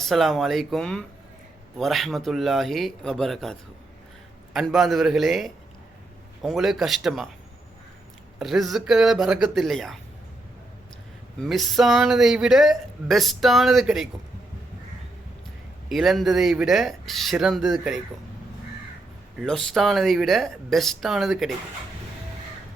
அஸ்லாம் அலைக்கும் வரஹ்மத்துல்லாஹி வபரகாத்து அன்பாந்தவர்களே உங்களுக்கு கஷ்டமா? ரிஸ்க்குகளை பறக்கத்து இல்லையா? மிஸ் ஆனதை விட பெஸ்ட்டானது கிடைக்கும். இழந்ததை விட சிறந்தது கிடைக்கும். லொஸ்டானதை விட பெஸ்ட்டானது கிடைக்கும்.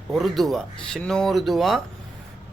ஒரு துவா சின்ன ஒரு துவா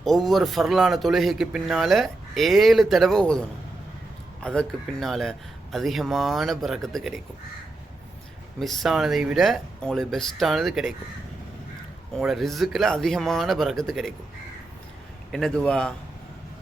ஒவ்வொரு ஃபர்லான தொழுகைக்கு பின்னால் ஏழு தடவை ஓதணும். அதற்கு பின்னால் அதிகமான பிறக்கத்து கிடைக்கும். மிஸ் ஆனதை விட உங்களுக்கு பெஸ்ட்டானது கிடைக்கும். உங்களோட ரிசுக்கில் அதிகமான பிறக்கத்து கிடைக்கும். என்னதுவா?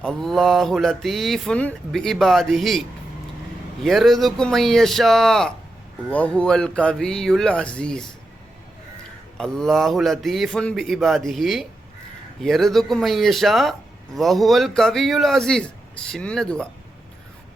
அல்லாஹு லத்தீஃபுன் பிபாதிஹி எருதுக்கு மையஷா வஹுவல் கவியுல் அசீஸ். அல்லாஹு லத்தீஃபுன் பி இபாதிஹி எருதுக்கு மையஷா வஹுவல் கவியுல் அசீஸ். சின்ன துவா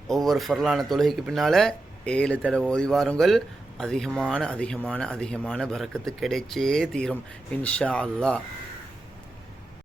ஒவ்வொரு ஃபர்லான தொழுகைக்கு பின்னால் ஏழு தடவை ஓதி வாருங்கள். அதிகமான அதிகமான அதிகமான பறக்கத்து கிடைச்சே தீரும். இன்ஷா அல்லாஹ்.